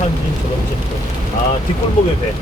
북향 진도 진도. 아 뒷골목에 돼.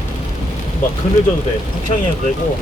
막 그늘져도 돼. 북향이어도 되고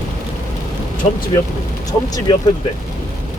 점집 옆 점집 옆에도 돼.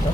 어?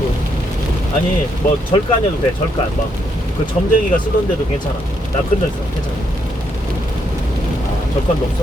그, 아니 뭐 절간이어도 돼. 절간 막 그 점쟁이가 쓰던 데도 괜찮아. 나 끝냈어. 괜찮아. 아 절간도 없어?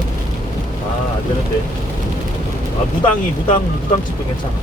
아안 되는데. 아 무당이 무당 무당집도 괜찮아.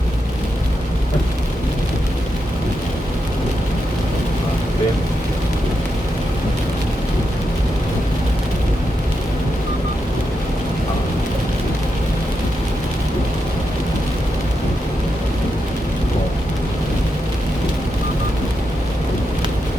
아 그래.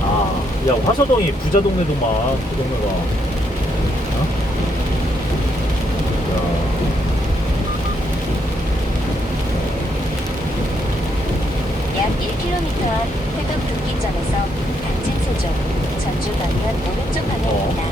아, 야 화서동이 부자 동네도만 그 동네가. 어? 야. 약 1km 앞 회덕 분기점에서 당진소중 전주 방면 오른쪽 방향입니다.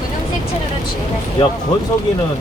분홍색 차로로 주행하세요. 야 권석이는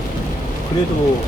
그래도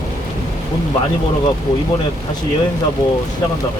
돈 많이 벌어갖고 이번에 다시 여행사 뭐 시작한다며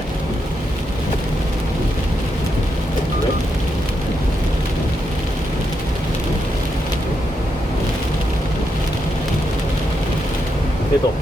대덕